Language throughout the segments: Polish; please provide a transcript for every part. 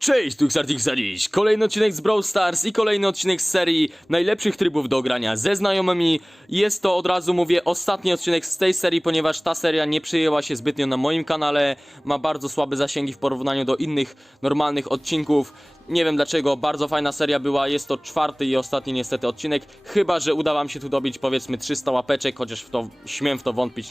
Cześć, tu Xartix dziś. Kolejny odcinek z Brawl Stars i kolejny odcinek z serii najlepszych trybów do grania ze znajomymi. Jest to od razu mówię ostatni odcinek z tej serii, ponieważ ta seria nie przyjęła się zbytnio na moim kanale. Ma bardzo słabe zasięgi w porównaniu do innych normalnych odcinków. Nie wiem dlaczego, bardzo fajna seria była. Jest to czwarty i ostatni niestety odcinek. Chyba, że uda wam się tu dobić powiedzmy 300 łapeczek, chociaż w to śmiem w to wątpić,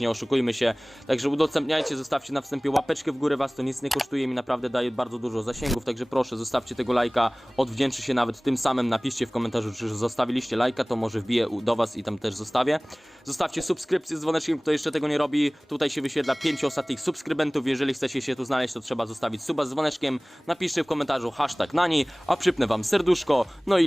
nie oszukujmy się. Także udostępniajcie, zostawcie na wstępie łapeczkę w górę, was to nic nie kosztuje, mi naprawdę daje bardzo dużo zasięgów, także proszę zostawcie tego lajka, odwdzięczy się nawet tym samym, napiszcie w komentarzu, czy zostawiliście lajka, to może wbiję do was i tam też zostawię. Zostawcie subskrypcję z dzwoneczkiem, kto jeszcze tego nie robi, tutaj się wyświetla 5 ostatnich subskrybentów, jeżeli chcecie się tu znaleźć, to trzeba zostawić suba z dzwoneczkiem, napiszcie w komentarzu hashtag nani, a przypnę wam serduszko, no i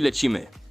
lecimy.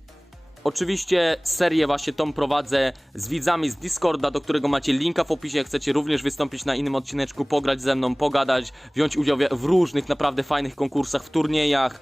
Oczywiście serię właśnie tą prowadzę z widzami z Discorda, do którego macie linka w opisie. Jak chcecie również wystąpić na innym odcineczku, pograć ze mną, pogadać, wziąć udział w różnych naprawdę fajnych konkursach, w turniejach,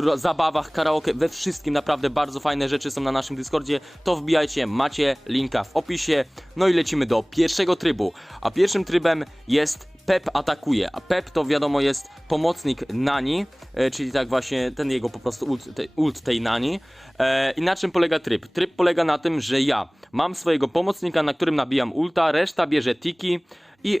zabawach, karaoke, we wszystkim naprawdę bardzo fajne rzeczy są na naszym Discordzie, to wbijajcie, macie linka w opisie. No i lecimy do pierwszego trybu. A pierwszym trybem jest Pep atakuje, a Pep to wiadomo jest pomocnik Nani, e, czyli tak właśnie ten jego po prostu ult, te, ult tej Nani. E, I na czym polega tryb? Tryb polega na tym, że ja mam swojego pomocnika, na którym nabijam ulta, reszta bierze tiki i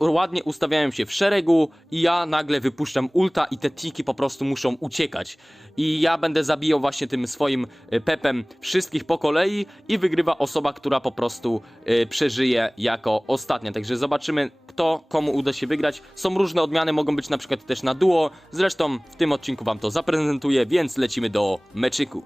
ładnie ustawiają się w szeregu i ja nagle wypuszczam ulta i te tiki po prostu muszą uciekać. I ja będę zabijał właśnie tym swoim e, Pepem wszystkich po kolei i wygrywa osoba, która po prostu e, przeżyje jako ostatnia. Także zobaczymy kto komu uda się wygrać. Są różne odmiany, mogą być na przykład też na duo. Zresztą w tym odcinku wam to zaprezentuję, więc lecimy do meczyku.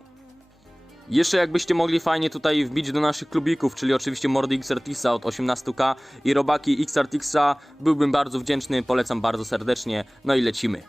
Jeszcze jakbyście mogli fajnie tutaj wbić do naszych klubików, czyli oczywiście Mordy XRTixa od 18k i Robaki XRTixa, byłbym bardzo wdzięczny, polecam bardzo serdecznie, no i lecimy.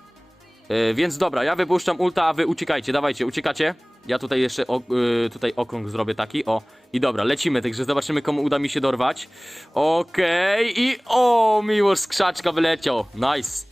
E, więc dobra, ja wypuszczam ulta, a wy uciekajcie, dawajcie, uciekacie. Ja tutaj jeszcze o, y, tutaj okrąg zrobię taki, o. I dobra, lecimy, także zobaczymy komu uda mi się dorwać. Okej, i o, miłość z krzaczka wyleciał, nice.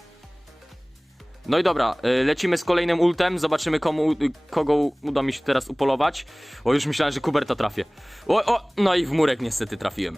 No i dobra, y, lecimy z kolejnym ultem, zobaczymy komu, y, kogo uda mi się teraz upolować. O, już myślałem, że Kuberta trafię. O, o, no i w murek niestety trafiłem.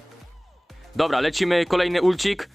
Dobra, lecimy, kolejny ulcik.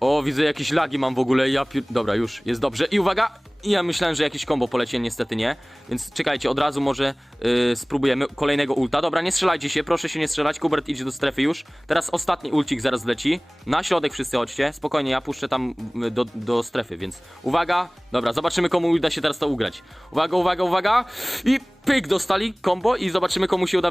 O, widzę jakieś lagi mam w ogóle, ja. Dobra, już, jest dobrze. I uwaga! Ja myślałem, że jakieś combo poleci, niestety nie. Więc czekajcie, od razu może yy, spróbujemy kolejnego ulta. Dobra, nie strzelajcie się, proszę się nie strzelać. Kubert idzie do strefy już. Teraz ostatni ulcik zaraz leci. Na środek wszyscy chodźcie. Spokojnie, ja puszczę tam y, do, do strefy, więc uwaga. Dobra, zobaczymy komu uda się teraz to ugrać. Uwaga, uwaga, uwaga. I pyk, dostali combo i zobaczymy komu się uda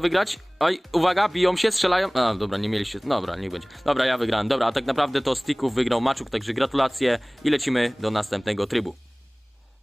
wygrać. Oj, uwaga, biją się, strzelają. A, dobra, nie mieliście. Dobra, niech będzie. Dobra, ja wygrałem. Dobra, a tak naprawdę to Sticków wygrał Maczuk, także gratulacje i lecimy do następnego trybu.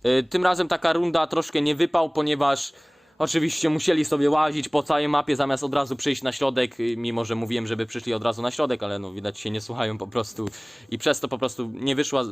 Y, Tym razem taka runda troszkę nie wypał, ponieważ oczywiście musieli sobie łazić po całej mapie zamiast od razu przyjść na środek, y, mimo że mówiłem, żeby przyszli od razu na środek, ale no widać się nie słuchają po prostu i przez to po prostu nie wyszła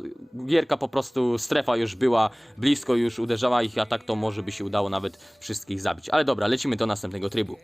gierka, po prostu strefa już była blisko, już uderzała ich, a tak to może by się udało nawet wszystkich zabić. Ale dobra, lecimy do następnego trybu.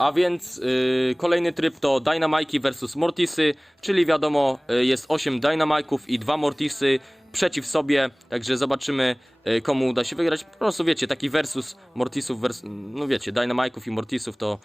A więc yy, kolejny tryb to Dynamiki versus Mortisy, czyli wiadomo yy, jest 8 Dynamajków i 2 Mortisy przeciw sobie, także zobaczymy yy, komu uda się wygrać. Po prostu wiecie, taki versus Mortisów, vers no wiecie, Dynamajków i Mortisów to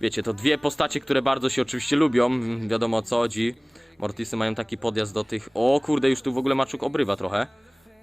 wiecie, to dwie postacie, które bardzo się oczywiście lubią, wiadomo o co chodzi. Mortisy mają taki podjazd do tych, o kurde, już tu w ogóle Maczuk obrywa trochę.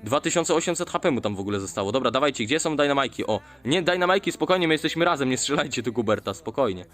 2800 HP mu tam w ogóle zostało. Dobra, dawajcie, gdzie są dynamajki? O, nie dynamajki, spokojnie, my jesteśmy razem, nie strzelajcie tu Guberta, spokojnie.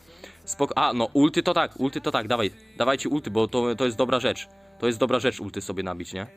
Spoko A, no, ulty to tak, ulty to tak, dawaj, dawajcie ulty, bo to, to jest dobra rzecz. To jest dobra rzecz ulty sobie nabić, nie?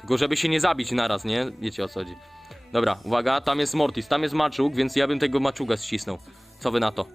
Tylko żeby się nie zabić naraz, nie? Wiecie o co chodzi. Dobra, uwaga, tam jest Mortis, tam jest Maczuk, więc ja bym tego Maczuga ścisnął. Co wy na to?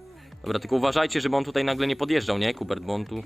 Dobra, tylko uważajcie, żeby on tutaj nagle nie podjeżdżał, nie, Kubert, bo on tu...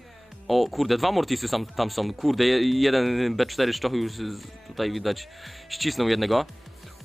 O, kurde, dwa Mortisy sam, tam są, kurde, je- jeden B4 szczochy już tutaj widać ścisnął jednego.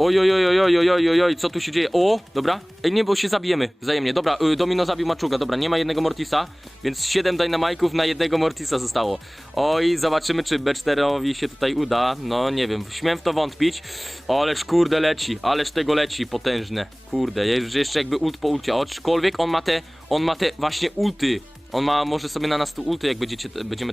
Oj, oj, oj, oj, oj, oj, oj, oj, co tu się dzieje? O, dobra. Ej, nie, bo się zabijemy wzajemnie. Dobra, y, Domino zabił Maczuga, dobra, nie ma jednego Mortisa, więc 7 Dynamajków na jednego Mortisa zostało. Oj, zobaczymy, czy B4-owi się tutaj uda. No, nie wiem, śmiem w to wątpić. Ależ kurde leci, ależ tego leci potężne. Kurde, jeszcze jakby ult po ulcie, aczkolwiek on ma te, on ma te właśnie ulty. On ma, może sobie na nas tu ulty, jak będziecie, będziemy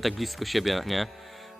tak blisko siebie, nie?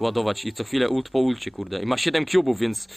Ładować i co chwilę ult po ulcie, kurde. I ma 7 cubów, więc...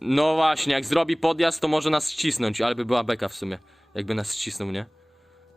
No właśnie, jak zrobi podjazd, to może nas ścisnąć, ale by była beka w sumie. Jakby nas ścisnął, nie?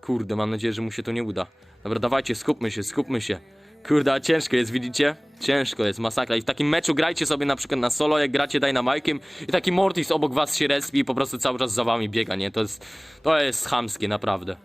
Kurde, mam nadzieję, że mu się to nie uda. Dobra, dawajcie, skupmy się, skupmy się. Kurde, a ciężko jest, widzicie? Ciężko jest, masakra. I w takim meczu grajcie sobie na przykład na solo, jak gracie Dynamike'iem i taki Mortis obok was się respi i po prostu cały czas za wami biega, nie? To jest, to jest chamskie, naprawdę.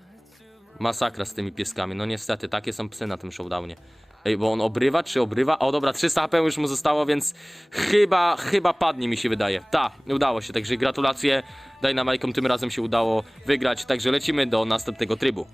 Masakra z tymi pieskami. No niestety, takie są psy na tym showdownie. Ej, bo on obrywa, czy obrywa? O dobra, 300 HP już mu zostało, więc chyba, chyba padnie mi się wydaje. Ta, udało się, także gratulacje Dynamike'om, tym razem się udało wygrać, także lecimy do następnego trybu.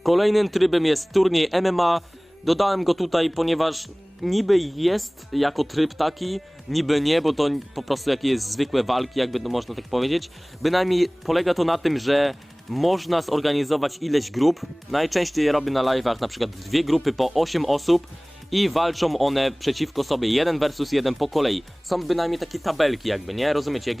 Kolejnym trybem jest turniej MMA. Dodałem go tutaj, ponieważ niby jest jako tryb taki, niby nie, bo to po prostu jakie jest zwykłe walki, jakby to można tak powiedzieć. Bynajmniej polega to na tym, że można zorganizować ileś grup. Najczęściej robię na live'ach, na przykład dwie grupy po 8 osób i walczą one przeciwko sobie, jeden versus jeden po kolei. Są bynajmniej takie tabelki jakby, nie? Rozumiecie? Jak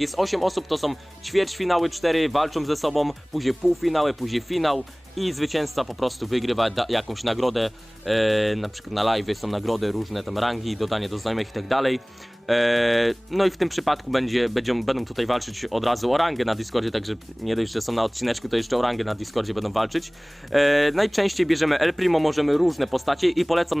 jest 8 osób, to są ćwierćfinały 4, walczą ze sobą, później półfinały, później finał i zwycięzca po prostu wygrywa jakąś nagrodę, e, na przykład na live są nagrody, różne tam rangi, dodanie do znajomych i tak dalej. E, no i w tym przypadku będzie, będą, będą tutaj walczyć od razu o rangę na Discordzie, także nie dość, że są na odcineczku, to jeszcze o rangę na Discordzie będą walczyć. E, najczęściej bierzemy El Primo, możemy różne postacie i polecam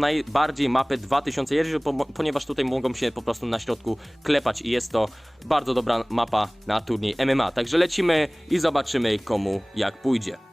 najbardziej mapę 2000 Jerzy, po, ponieważ tutaj mogą się po prostu na środku klepać i jest to bardzo dobra mapa na turniej MMA. Także lecimy i zobaczymy komu jak pójdzie.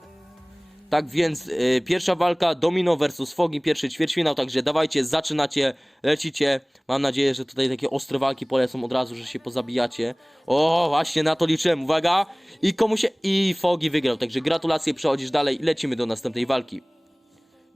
Tak więc y, pierwsza walka Domino versus Fogi, pierwszy ćwierćfinał, także dawajcie, zaczynacie, lecicie. Mam nadzieję, że tutaj takie ostre walki polecą od razu, że się pozabijacie. O, właśnie na to liczyłem, uwaga! I komu się... I Fogi wygrał, także gratulacje, przechodzisz dalej i lecimy do następnej walki.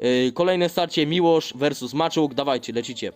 Y, kolejne starcie Miłosz versus Maczuk, dawajcie, lecicie.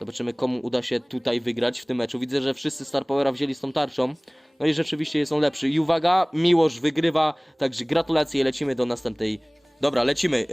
Zobaczymy komu uda się tutaj wygrać w tym meczu. Widzę, że wszyscy Star Powera wzięli z tą tarczą. No i rzeczywiście są lepszy. I uwaga, Miłosz wygrywa, także gratulacje, lecimy do następnej. Dobra, lecimy.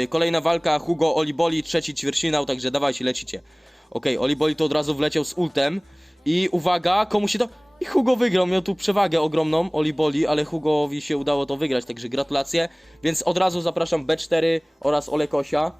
Yy, kolejna walka Hugo Oliboli, trzeci ćwierćfinał, także dawajcie, lecicie. Okej, Oliboli to od razu wleciał z ultem. I uwaga, komu się to... I Hugo wygrał, miał tu przewagę ogromną, Oliboli, ale Hugowi się udało to wygrać, także gratulacje. Więc od razu zapraszam B4 oraz Olekosia.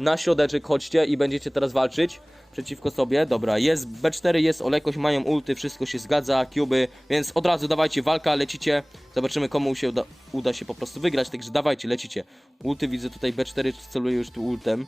Na środeczek chodźcie i będziecie teraz walczyć przeciwko sobie. Dobra, jest B4, jest Olekoś, mają ulty, wszystko się zgadza, cuby, więc od razu dawajcie walka, lecicie. Zobaczymy komu się uda, uda się po prostu wygrać, także dawajcie, lecicie. Ulty widzę tutaj B4 celuje już tu ultem.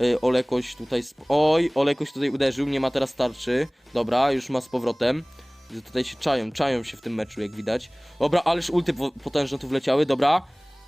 Yy, Olekoś tutaj. Oj, Olekoś tutaj uderzył, nie ma teraz tarczy. Dobra, już ma z powrotem. Widzę, Tutaj się czają, czają się w tym meczu, jak widać. Dobra, ależ ulty po- potężne tu wleciały, dobra.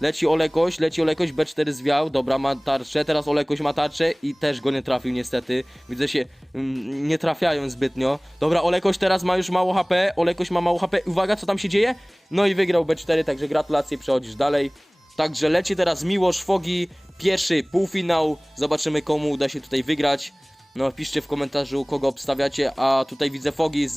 Leci Olekoś, leci Olekoś, B4 zwiał, dobra, ma tarczę, teraz Olekoś ma tarczę i też go nie trafił niestety. Widzę się, mm, nie trafiają zbytnio. Dobra, Olekoś teraz ma już mało HP, Olekoś ma mało HP, uwaga, co tam się dzieje? No i wygrał B4, także gratulacje, przechodzisz dalej. Także leci teraz Miłosz Fogi, pierwszy półfinał, zobaczymy komu uda się tutaj wygrać. No, piszcie w komentarzu, kogo obstawiacie, a tutaj widzę Fogi,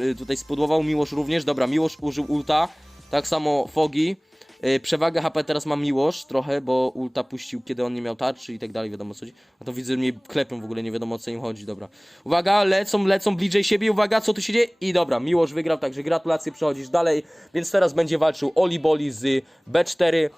y, tutaj spudłował Miłosz również, dobra, Miłosz użył ulta, tak samo Fogi. Y, Przewagę HP teraz ma Miłosz trochę, bo ulta puścił, kiedy on nie miał tarczy i tak dalej, wiadomo co. A to widzę, mnie klepią w ogóle, nie wiadomo o co im chodzi, dobra. Uwaga, lecą, lecą bliżej siebie, uwaga, co tu się dzieje? I dobra, Miłosz wygrał, także gratulacje, przechodzisz dalej. Więc teraz będzie walczył Oliboli z B4.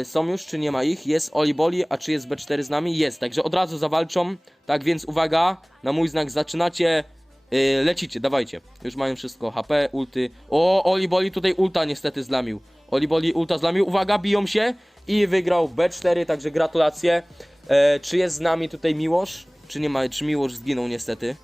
E, są już, czy nie ma ich? Jest Oliboli, a czy jest B4 z nami? Jest, także od razu zawalczą. Tak więc uwaga, na mój znak zaczynacie. E, lecicie, dawajcie. Już mają wszystko, HP, ulty. O, Oliboli tutaj ulta niestety zlamił. Oliboli ulta zlamił. Uwaga, biją się i wygrał B4, także gratulacje. E, czy jest z nami tutaj Miłosz? Czy nie ma? Czy Miłosz zginął niestety?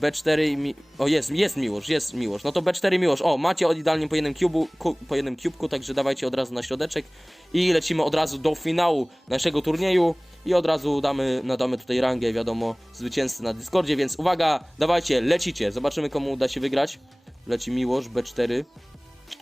B4 i mi... O, jest, jest Miłosz, jest Miłosz. No to B4 Miłosz. O, macie idealnie po jednym kubu, ku, po jednym kubku, także dawajcie od razu na środeczek i lecimy od razu do finału naszego turnieju i od razu damy, nadamy tutaj rangę, wiadomo, zwycięzcy na Discordzie, więc uwaga, dawajcie, lecicie. Zobaczymy komu uda się wygrać. Leci Miłosz, B4.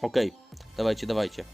Okej, dawajcie, dawajcie.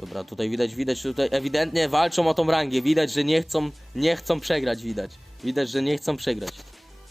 Dobra, tutaj widać, widać, tutaj ewidentnie walczą o tą rangę. Widać, że nie chcą, nie chcą przegrać, widać. Widać, że nie chcą przegrać.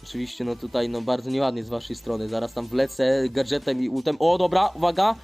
Oczywiście, no tutaj, no bardzo nieładnie z waszej strony. Zaraz tam wlecę gadżetem i ultem. O, dobra, uwaga!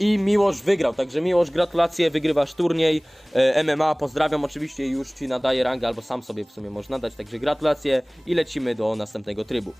I Miłosz wygrał, także Miłosz, gratulacje, wygrywasz turniej e, MMA, pozdrawiam, oczywiście już ci nadaję rangę, albo sam sobie w sumie możesz nadać, także gratulacje i lecimy do następnego trybu.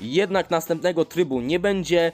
Jednak następnego trybu nie będzie,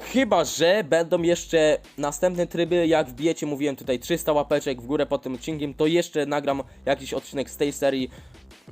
Chyba, że będą jeszcze następne tryby, jak wbijecie, mówiłem tutaj 300 łapeczek w górę pod tym odcinkiem, to jeszcze nagram jakiś odcinek z tej serii.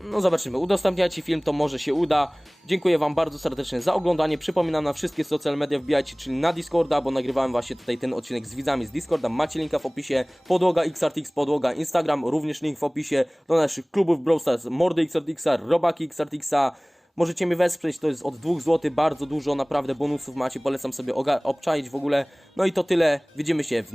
No zobaczymy, udostępniajcie film, to może się uda. Dziękuję wam bardzo serdecznie za oglądanie. Przypominam na wszystkie social media wbijajcie, czyli na Discorda, bo nagrywałem właśnie tutaj ten odcinek z widzami z Discorda. Macie linka w opisie. Podłoga XRTX, podłoga Instagram, również link w opisie do naszych klubów Brawl Stars, Mordy XRTXa, Robaki XRTXa. Możecie mnie wesprzeć, to jest od 2 zł, bardzo dużo, naprawdę bonusów macie, polecam sobie obczaić w ogóle. No i to tyle, widzimy się w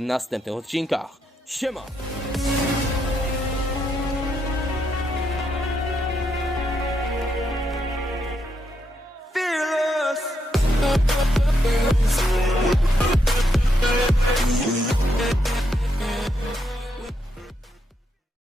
następnych odcinkach. Siema!